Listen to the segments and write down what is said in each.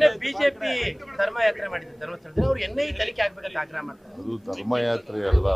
ನಿನ್ನೆ ಬಿಜೆಪಿ ಧರ್ಮಯಾತ್ರೆ ಮಾಡಿದ್ರು ಧರ್ಮಸ್ಥಳದಲ್ಲಿ. ಅವ್ರು ಎನ್ ಐ ತನಿಖೆ ಆಗ್ಬೇಕಂತ ಆಗ್ರಹ ಮಾಡ್ತಾರೆ. ಅದು ಧರ್ಮಯಾತ್ರೆ ಅಲ್ಲ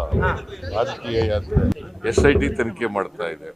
ರಾಜಕೀಯ ಯಾತ್ರೆ. ಎಸ್ ಐ ಟಿ ತನಿಖೆ ಮಾಡ್ತಾ ಇದೆ.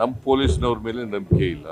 ನಮ್ಮ ಪೊಲೀಸ್ನವ್ರ ಮೇಲೆ ನಂಬಿಕೆ ಇಲ್ಲ.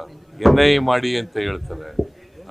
ಎನ್ ಐ ಮಾಡಿ ಅಂತ ಹೇಳ್ತಾರೆ.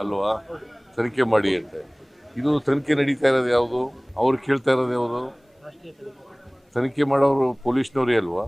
ಅಲ್ವಾ? ತನಿಖೆ ಮಾಡಿ ಅಂತ. ಇದು ತನಿಖೆ ನಡೀತಾ ಇರೋದು ಯಾವುದು? ಅವ್ರು ಕೇಳ್ತಾ ಇರೋದು ಯಾವುದು? ತನಿಖೆ ಮಾಡೋರು ಪೊಲೀಸ್ನವರೇ ಅಲ್ವಾ?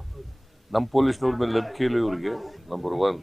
ನಮ್ಮ ಪೊಲೀಸ್ನವ್ರ ಮೇಲೆ ನಂಬಿಕೆ ಇಲ್ಲ ಇವರಿಗೆ ನಂಬರ್ ಒನ್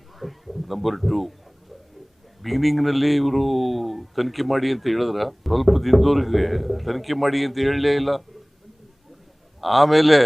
ನಂಬರ್ ಟೂ ಬಿಗಿನಿಂಗ್ನಲ್ಲಿ ಇವರು ತನಿಖೆ ಮಾಡಿ ಅಂತ ಹೇಳಿದ್ರ, ಸ್ವಲ್ಪ ದಿನದವ್ರಿಗೆ ತನಿಖೆ ಮಾಡಿ ಅಂತ ಹೇಳಲೇ ಇಲ್ಲ. ಆಮೇಲೆ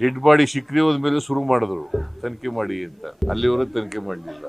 ಡೆಡ್ ಬಾಡಿ ಸಿಕ್ಕಿ ಹೋದ್ಮೇಲೆ ಶುರು ಮಾಡಿದ್ರು, ತನಿಖೆ ಮಾಡಿ ಅಂತ. ಅಲ್ಲಿವರೆಗೆ ತನಿಖೆ ಮಾಡಲಿಲ್ಲ.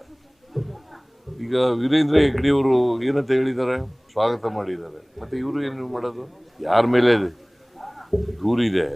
ಈಗ ವೀರೇಂದ್ರ ಹೆಗ್ಡೆಯವರು ಏನಂತ ಹೇಳಿದ್ದಾರೆ? ಸ್ವಾಗತ ಮಾಡಿದ್ದಾರೆ. ಮತ್ತೆ ಇವರು ಏನು ಮಾಡೋದು? ಯಾರ ಮೇಲೆ ದೂರಿದೆ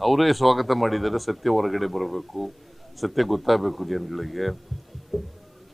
ಅವರೇ ಸ್ವಾಗತ ಮಾಡಿದ್ದಾರೆ. ಸತ್ಯ ಹೊರಗಡೆ ಬರಬೇಕು. ಸತ್ಯ ಗೊತ್ತಾಗಬೇಕು ಜನಗಳಿಗೆ.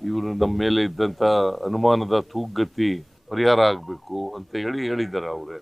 ಇವರು ನಮ್ಮ ಮೇಲೆ ಇದ್ದಂಥ ಅನುಮಾನದ ತೂಗತಿ ಪರಿಹಾರ ಆಗಬೇಕು ಅಂತ ಹೇಳಿ ಹೇಳಿದ್ದಾರೆ ಅವರೇ.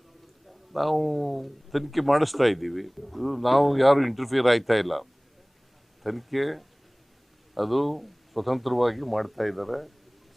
ನಾವು ತನಿಖೆ ಮಾಡಿಸ್ತಾ ಇದ್ದೀವಿ. ನಾವು ಯಾರು ಇಂಟರ್ಫಿಯರ್ ಆಯ್ತಾ ಇಲ್ಲ. ತನಿಖೆ ಅದು ಸ್ವತಂತ್ರವಾಗಿ ಮಾಡ್ತಾ ಇದ್ದಾರೆ.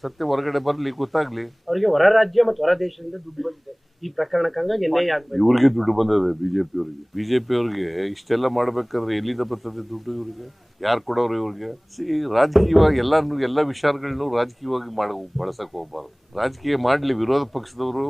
ಸತ್ಯ ಹೊರಗಡೆ ಬರಲಿ, ಗೊತ್ತಾಗ್ಲಿ. ಅವರಿಗೆ ಹೊರ ರಾಜ್ಯ ಮತ್ತು ಹೊರ ದೇಶದಿಂದ ದುಡ್ಡು ಬಂದಿದೆ. ಈ ಪ್ರಕರಣಕ್ಕೆ ಹಂಗಾಗಿ ಐ ಆಗ್ಬೇಕು. ಇವ್ರಿಗೆ ದುಡ್ಡು ಬಂದದೆ ಬಿಜೆಪಿ ಅವರಿಗೆ ಬಿಜೆಪಿ ಅವರಿಗೆ ಇಷ್ಟೆಲ್ಲ ಮಾಡ್ಬೇಕಾದ್ರೆ ಎಲ್ಲಿಂದ ಬರ್ತದೆ ದುಡ್ಡು ಇವ್ರಿಗೆ? ಯಾರು ಕೊಡೋರು ಇವ್ರಿಗೆ? ಸಿ ರಾಜಕೀಯವಾಗಿ ಎಲ್ಲಾನು ಎಲ್ಲ ವಿಚಾರಗಳನ್ನು ರಾಜಕೀಯವಾಗಿ ಮಾಡ ಬಳಸಕ್ ಹೋಗ್ಬಾರ್ದು. ರಾಜಕೀಯ ಮಾಡಲಿ ವಿರೋಧ ಪಕ್ಷದವರು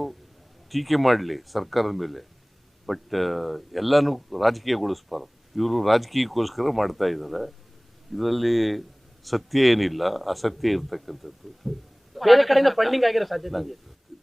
ಟೀಕೆ ಮಾಡಲಿ ಸರ್ಕಾರದ ಮೇಲೆ. ಬಟ್ ಎಲ್ಲಾನು ರಾಜಕೀಯಗೊಳಿಸ್ಬಾರ್ದು. ಇವರು ರಾಜಕೀಯಕ್ಕೋಸ್ಕರ ಮಾಡ್ತಾ ಇದ್ದಾರೆ ಇದರಲ್ಲಿ ಸತ್ಯ ಏನಿಲ್ಲ ಅಸತ್ಯ ಇರ್ತಕ್ಕಂಥದ್ದು. ಬೇರೆ ಕಡೆಯಿಂದ ಫಂಡಿಂಗ್ ಆಗಿರೋ ಸಾಧ್ಯತೆ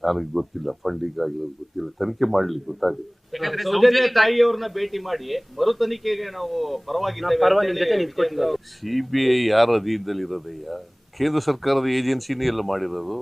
ನನಗೆ ಗೊತ್ತಿಲ್ಲ ಫಂಡಿಂಗ್ ಆಗಿರೋದು ಗೊತ್ತಿಲ್ಲ ತನಿಖೆ ಮಾಡಲಿ ಗೊತ್ತಾಗುತ್ತೆ ಸೌಜನ್ಯ ತಾಯಿಯವ್ರನ್ನ ಭೇಟಿ ಮಾಡಿ ಮರು ತನಿಖೆಗೆ ನಾವು ನಾವು ಪರವಾಗಿದ್ದೇವೆ ಪರವಾಗಿ ಅಂತ ಜೊತೆ ಹೇಳಿ ನಿಂತ್ಕೊತಿದ್ದೀವಿ ಸಿ ಬಿ ಐ ಯಾರ ಅಧೀನದಲ್ಲಿ ಇರೋದಯ್ಯ ಕೇಂದ್ರ ಸರ್ಕಾರದ ಏಜೆನ್ಸಿನೇ ಎಲ್ಲ ಮಾಡಿರೋದು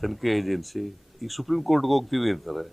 ತನಿಖೆ ಏಜೆನ್ಸಿ. ಈಗ ಸುಪ್ರೀಂ ಕೋರ್ಟ್ಗೆ ಹೋಗ್ತೀವಿ ಅಂತಾರೆ.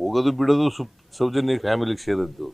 ಹೋಗೋದು ಬಿಡೋದು ಸುಪ್ ಸೌಜನ್ಯ ಫ್ಯಾಮಿಲಿಗೆ ಸೇರಿದ್ದು.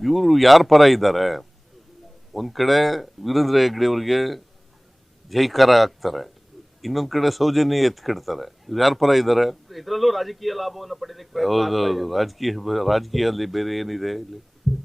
ಇವರು ಯಾರ ಪರ ಇದ್ದಾರೆ? ಒಂದು ಕಡೆ ವೀರೇಂದ್ರ ಹೆಗ್ಡೆ ಅವರಿಗೆ ಜೈಕಾರ ಹಾಕ್ತಾರೆ. ಇನ್ನೊಂದು ಕಡೆ ಸೌಜನ್ಯ ಎತ್ಕಿಡ್ತಾರೆ ಇವ್ರು ಯಾರ ಪರ ಇದ್ದಾರೆ ಇದ್ರಲ್ಲೂ ರಾಜಕೀಯ ಲಾಭವನ್ನು ಪಡೆಯಲಿಕ್ಕೆ ಹೌದೌದು ರಾಜಕೀಯ ರಾಜಕೀಯದಲ್ಲಿ ಬೇರೆ ಏನಿದೆ ಇಲ್ಲಿ?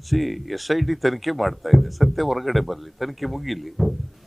ಸಿ ಎಸ್ ಐ ಟಿ ತನಿಖೆ ಮಾಡ್ತಾ ಇದೆ. ಸತ್ಯ ಹೊರಗಡೆ ಬರಲಿ. ತನಿಖೆ ಮುಗಿಲಿ.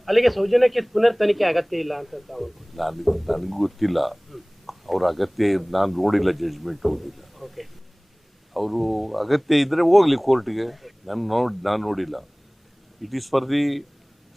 ಅಲ್ಲಿಗೆ ಸೌಜನ್ಯಕ್ಕೆ ಪುನರ್ ತನಿಖೆ ಅಗತ್ಯ ಇಲ್ಲ ಅಂತ ನನಗೆ ನನಗೂ ಗೊತ್ತಿಲ್ಲ. ಅವ್ರ ಅಗತ್ಯ ನಾನು ನೋಡಿಲ್ಲ ಜಡ್ಜ್ಮೆಂಟ್ ಹೋಗಿಲ್ಲ. ಓಕೆ ಅವರು ಅಗತ್ಯ ಇದ್ದರೆ ಹೋಗ್ಲಿ ಕೋರ್ಟ್ಗೆ. ನಾನು ನೋಡಿ ನಾನು ನೋಡಿಲ್ಲ. It is for the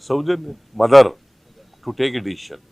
Soujanya mother to take a decision